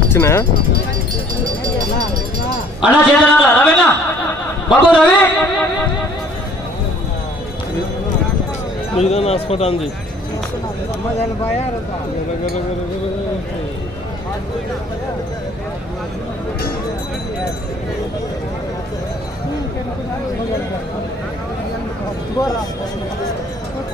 వచ్చినా అన్నా చేతనాల రవినా? బాబు రవి? మీదో హాస్పిటల్ ఉంది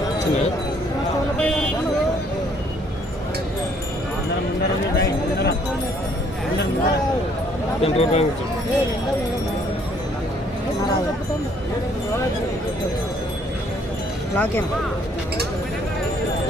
వచ్చినా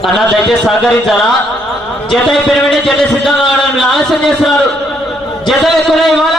అన్నా దయచేసి సహకరించాలా? జత పెరిమిడి జత సిద్ధంగా ఆడడం ఆలస్యం చేస్తున్నారు. జత ఎక్కువ ఇవాళ.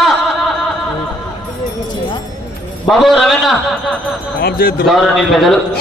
బాబు రవీణ. గౌరవనీయ పెద్దలు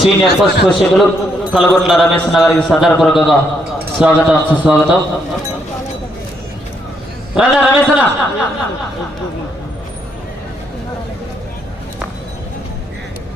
సీనియర్ పోస్ట్ పోషకులు కలగొట్ల రమేష్ గారికి సదరపూర్వకంగా స్వాగతం సుస్వాగతం. రమేష్ అన్న.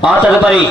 ఆ తదుపరి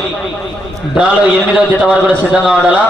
డ్రాలో ఎనిమిదో జత వరకు కూడా సిద్ధంగా ఉండాలా?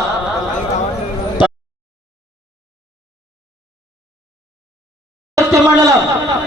మండలం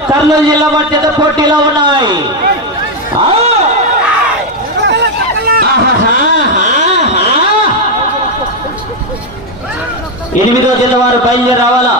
కర్నూలు జిల్లా మధ్యత పోటీలో ఉన్నాయి. ఎనిమిదో జత వారు బయలుదేరి రావాలా?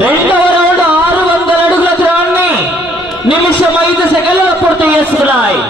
రెండవ రౌండ్ ఆరు వందల అడుగుల దూరాన్ని నిమిషం ఐదు సెకండ్లు పూర్తి చేస్తున్నాయి.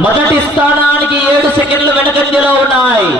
మొదటి స్థానానికి ఏడు సెకండ్లు వెనకంజలో ఉన్నాయి.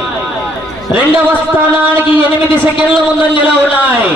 రెండవ స్థానానికి ఎనిమిది సెకండ్ల ముందంజలో ఉన్నాయి.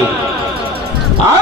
ఆ!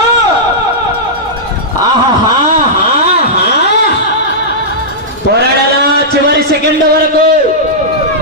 పోరాడదా చివరి సెకండ్ వరకు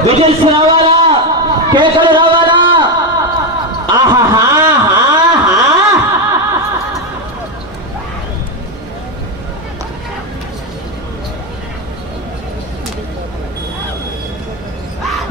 విజిల్స్ రావాలా? కేకలు రావాలా ఆహాహాహాహా!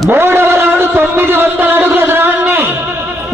మూడవ రౌండ్ తొమ్మిది వందల అడుగుల దూరాన్ని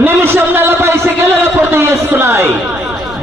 నిమిషం నలభై సెకండ్లలో పూర్తి చేసుకున్నాయి.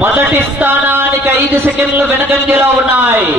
మొదటి స్థానానికి ఐదు సెకండ్లు వెనకంజలో ఉన్నాయి.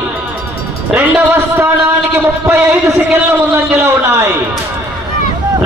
రెండవ స్థానానికి ముప్పై ఐదు సెకండ్ల ముందంజలో ఉన్నాయి.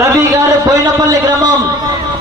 రవి గారు బోయినపల్లి గ్రామం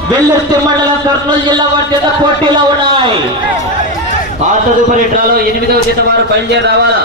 వెల్లుర్తి మండలం కర్నూలు జిల్లా వారి పోటీలో ఉన్నాయి. ఆ తదుపరి డ్రాలో ఎనిమిదవ జత వారు బయలుదేరి రావాలా?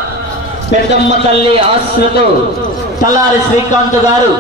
పెద్దమ్మ తల్లి ఆశ్రతు తల్లారి శ్రీకాంత్ గారు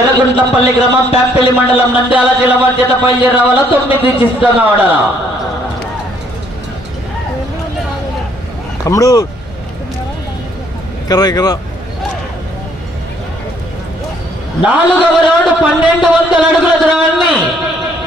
ఎర్రగుంట్లపల్లి గ్రామం పేపల్లి మండలం నంద్యాల జిల్లా వారి జత బయలుదేరి రావాలా తొమ్మిది వాడాలా తమ్ముడు నాలుగవ రౌండ్ పన్నెండు వందల అడుగుల దూరాన్ని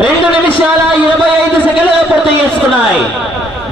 రెండు నిమిషాల ఇరవై ఐదు సెకండ్లు పూర్తి చేసుకున్నాయి.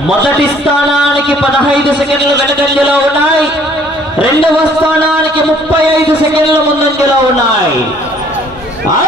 మొదటి స్థానానికి పదహైదు సెకండ్లు వెనకంజలో ఉన్నాయి. రెండవ స్థానానికి ముప్పై ఐదు సెకండ్ల ముందంజలో ఉన్నాయి. ఆ!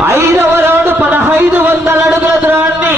ఐదవ రౌండ్ పదహైదు వందల అడుగుల దూరాన్ని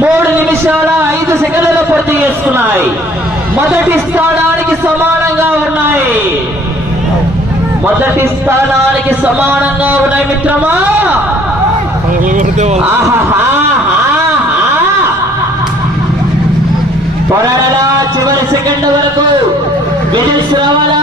మూడు నిమిషాల ఐదు సెకండ్ల పూర్తి చేసుకున్నాయి. మొదటి స్థానానికి సమానంగా ఉన్నాయి. మొదటి స్థానానికి సమానంగా ఉన్నాయి మిత్రమా. పోరాడాలా చివరి సెకండ్ వరకు విజిల్స్ రావాలా?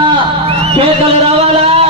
కేకలు రావాలా?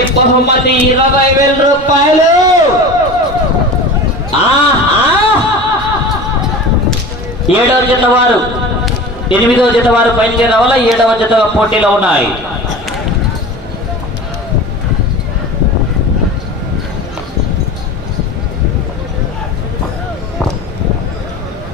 మొదటి బహుమతి ఇరవై వేల రూపాయలు. ఏడవ జత వారు ఎనిమిదవ జత వారు బయలుదేరి ఏడవ జత పోటీలో ఉన్నాయి.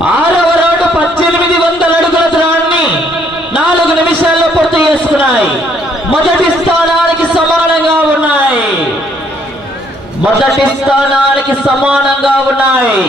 ఆరవ రోడ్డు పద్దెనిమిది వందల అడుగుల త్రాన్ని నాలుగు నిమిషాల్లో పూర్తి చేసుకున్నాయి. మొదటి స్థానానికి సమానంగా ఉన్నాయి. మొదటి స్థానానికి సమానంగా ఉన్నాయి.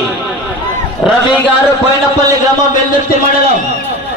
రవి గారు పోయినపల్లి గ్రామం వెల్దుర్తి మండలం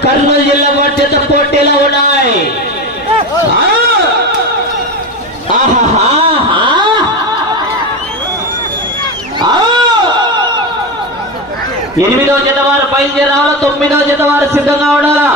కర్నూలు జిల్లా మధ్యత పోటీలో ఉన్నాయి. ఆహా ఎనిమిదో జత వారు బయలుదేరి తొమ్మిదో జత వారు సిద్ధంగా ఉండాలా?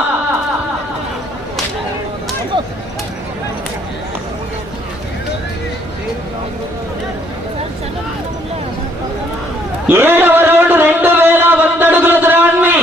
ఏడవ రౌండ్ రెండు వేల వంద అడుగుల ద్రాన్ని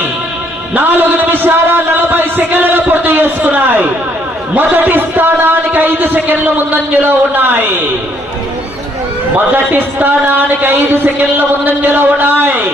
నాలుగు నిమిషాల నలభై సెకండ్లు పూర్తి చేసుకున్నాయి. మొదటి స్థానానికి ఐదు సెకండ్లు ముందంజలో ఉన్నాయి. మొదటి స్థానానికి ఐదు సెకండ్లు ముందంజలో ఉన్నాయి.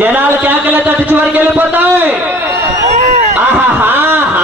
జనాలు కేకలే తట్టి చివరికి వెళ్ళిపోతాయి. ఆహాహాహాహా.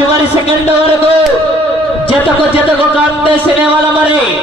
చివరి సెకండ్ వరకు జతకు జతకు కాంపిటీషన్ వాళ్ళ మరి.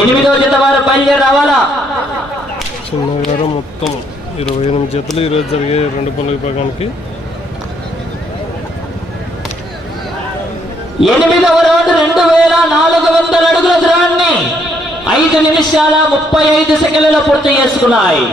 ఎనిమిదో జత వారు బయలుదేరి రావాలా? మొత్తం. ఇరవై ఎనిమిది జతలు ఈరోజు జరిగే రెండు పనుల విభాగానికి ఎనిమిదవ రౌండ్ రెండు వేల నాలుగు వందల అడుగుల దూరాన్ని ఐదు నిమిషాల ముప్పై ఐదు సెకండ్లలో పూర్తి చేసుకున్నాయి.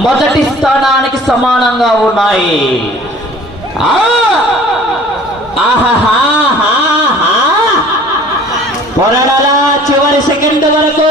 మొదటి స్థానానికి సమానంగా ఉన్నాయి. ఆ! చివరి సెకండ్ వరకు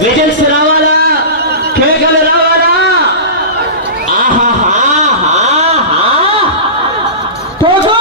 విజయ్ రావాలా కేకలు రావాలా ఆహాహాహాహా! పోగు!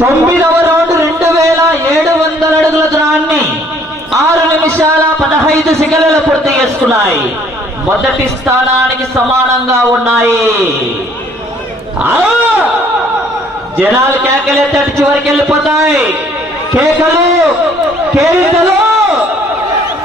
తొమ్మిదవ రౌండ్ రెండు వేల ఏడు వందల అడుగుల దూరాన్ని ఆరు నిమిషాల పదహైదు సెకండ్లు పూర్తి చేసుకున్నాయి మొదటి స్థానానికి సమానంగా ఉన్నాయి. ఆ! జనాలు కేకలెత్తటి చివరికి వెళ్ళిపోతాయి. కేకలు కేరింతలు.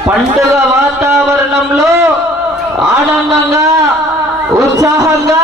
పండుగ వాతావరణంలో ఆనందంగా ఉత్సాహంగా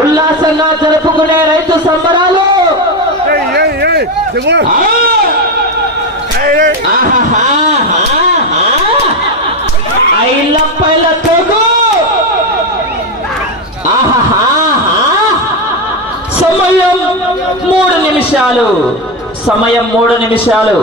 ఉల్లాసంగా జరుపుకునే రైతు సంబరాలు! ఐళ్ళ పైల తోగు. సమయం మూడు నిమిషాలు. సమయం మూడు నిమిషాలు.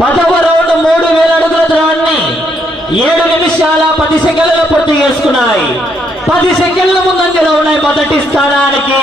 పదవ రౌండ్ మూడు వేల అడుగుల ద్రాన్ని ఏడు నిమిషాల పది సెకండ్లు పూర్తి చేసుకున్నాయి. పది సెకండ్ల ముందంజలో ఉన్నాయి మొదటి స్థానానికి.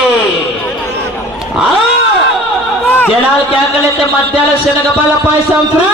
జనాలు కేకలైతే మధ్యాహ్న శనగపాల పాయసం ఫ్రీ.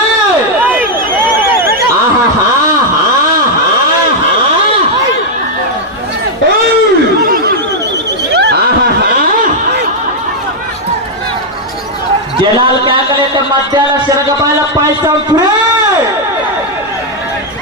జనాలు కేకలైతే మధ్యాహ్న శనగపాల పాయసం ఫ్రీ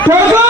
తెలుగు!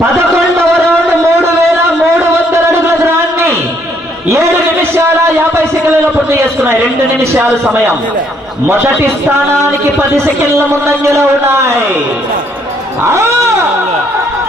పదకొండవ రౌండ్ మూడు వేల మూడు వందల అడుగుల దూరాన్ని ఏడు నిమిషాల యాభై సెకండ్లలో పూర్తి చేసుకున్నాయి. రెండు నిమిషాల సమయం. మొదటి స్థానానికి పది సెకండ్ల ముందంజలో ఉన్నాయి.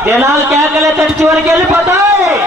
జనాలు కేకలే తడి వరకు వెళ్ళిపోతాయి.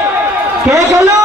కేకలు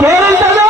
కేరింతలు.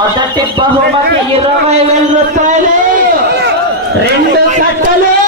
మొదటి బహుమతి ఇరవై వేల రూపాయలు. రెండు కట్టలు.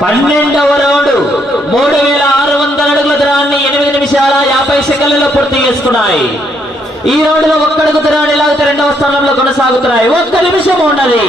పన్నెండవ రౌండ్ మూడు వేల ఆరు వందల అడుగుల దూరాన్ని ఎనిమిది నిమిషాల యాభై సెకండ్లలో పూర్తి చేసుకున్నాయి. ఈ రౌండ్లో ఒక్కడుగు దూరాన్ని లాగితే రెండవ స్థానంలో కొనసాగుతున్నాయి. ఒక్క నిమిషం ఉన్నది.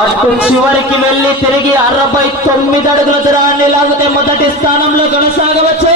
అటు చివరికి వెళ్ళి తిరిగి అరవై తొమ్మిది అడుగుల దూరాన్ని లాగితే మొదటి స్థానంలో కొనసాగవచ్చు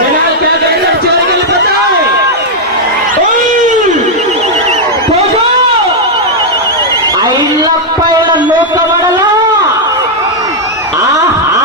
జనాలు కేకలు చివరికి వెళ్ళిపోతాయి. ఏయ్! పోగు! ఐళ్ళ పైన నూకబడలా ఆహా!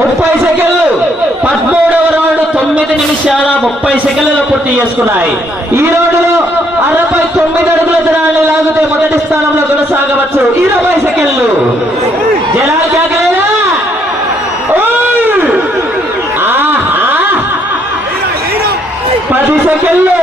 ముప్పై సెకండ్లు. పద్మూడవ రౌండ్ తొమ్మిది నిమిషాల ముప్పై సెకండ్లలో పూర్తి చేసుకున్నాయి. ఈ రౌండ్లో అరవై తొమ్మిది అడుగుల జనాన్ని లాగితే మొదటి స్థానంలో కొనసాగవచ్చు. ఇరవై సెకండ్లు. జనాలు కేకలేదా పది సెకండ్లు.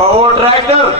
పవర్ ట్రాక్టర్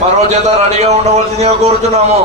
మరో చేత రెడీగా ఉండవలసిందిగా కోరుతున్నాము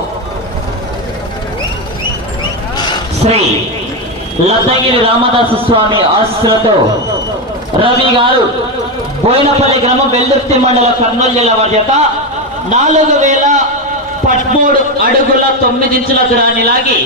శ్రీ లద్దగిరి రామదాసు స్వామి ఆశ్రతో రవి గారు బోయినపల్లి గ్రామం వెల్దుర్తి మండల కర్నూలు జిల్లా వారి చేత నాలుగు వేల పదమూడు అడుగుల తొమ్మిది ఇంచుల దూరాన్ని లాగి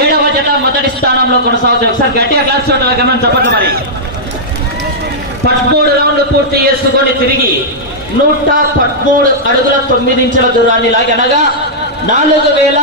ఏడవ జత మొదటి స్థానంలో కొనసాగుతుంది. ఒకసారి గట్టిగా క్లాస్ చూడాలి గమనం చెప్పండి మరి. పదమూడు రౌండ్లు పూర్తి చేసుకొని తిరిగి నూట పదమూడు అడుగుల తొమ్మిది ఇంచుల దూరాన్ని లాగి అనగా నాలుగు వేల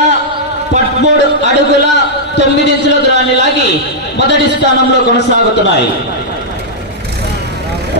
పదమూడు అడుగుల తొమ్మిది ఇంచుల దూరాన్ని లాగి మొదటి స్థానంలో కొనసాగుతున్నాయి.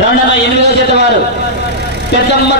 రెండవ ఎనిమిదవ జత వారు. పెద్దమ్మ